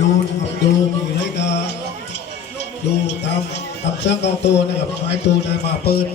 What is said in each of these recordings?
ดูนะครับดูมีไรก็ดูตามตามช่างเอาตัวนะครับไม้ตัวได้มาเปิด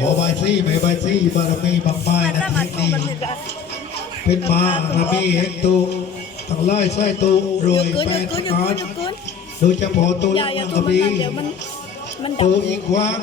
พอใบซี่ไม่ใบซี่บารมีบางไม้นะทคนิคเป็นมารมีเฮกตู ทั้งไล่ไส้ตูรวยหยุดแปกุนดหยุดกุนหยุดกากุรนหยุดกุนโดยเฉพาะตัวอย่าลังอย่ากทุระบมันบีนะเดี๋ยวมันมันดัตูบอีกวาง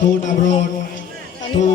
ตูนำรอนตู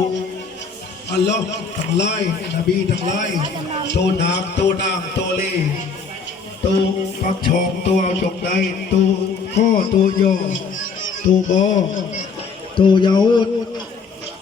อัลลอฮ์ทั้งไล่นบีทั้งไล่ตูนางตูนางตูเลตูปักชองตัวเอาจกใดตูข้อตูโยตูบอตูยาอุด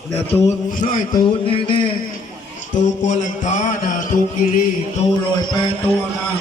และตูสร้อยตูแน่แน่ๆ ตูโกลันตานะตูกิรีตูรอยแปดตัวนาง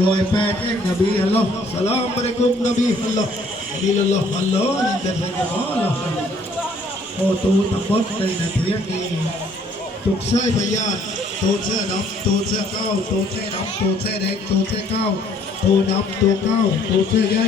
รอยแปดเอ็กนบีอัลลอฮ์สลามอะลัยกุมนบีอัลลอฮ์นบีอัลลอฮ์อัลลอฮ์อินเตอร์เซนต์อัลลอฮ์โอตูทั้งหมดในนาทีนี้ถูกใช้พยานตัวเสื้อดำตัวเสื้อเก้าตัวเสื้อดำตัวเสื้อแดงตัวเสื้อเก้าตัวดำตัวเก้าตัวเสื้อใหญ่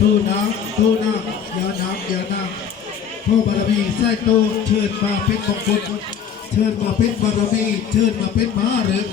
ตัวน้ำตัวน้ำยาน้ำยาน้ำพ่อบารมีใส่โตเชิญมาเป็นมงคล เชิญมาเป็นบารมีเชิญมาเป็นมหาหรือ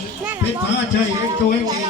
เป็นมหาชัยเองตัวเองนี้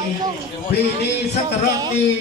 ปีนี้สักการะนี้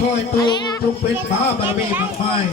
คอยตัวจงเป็นมหาบารมีมากมาย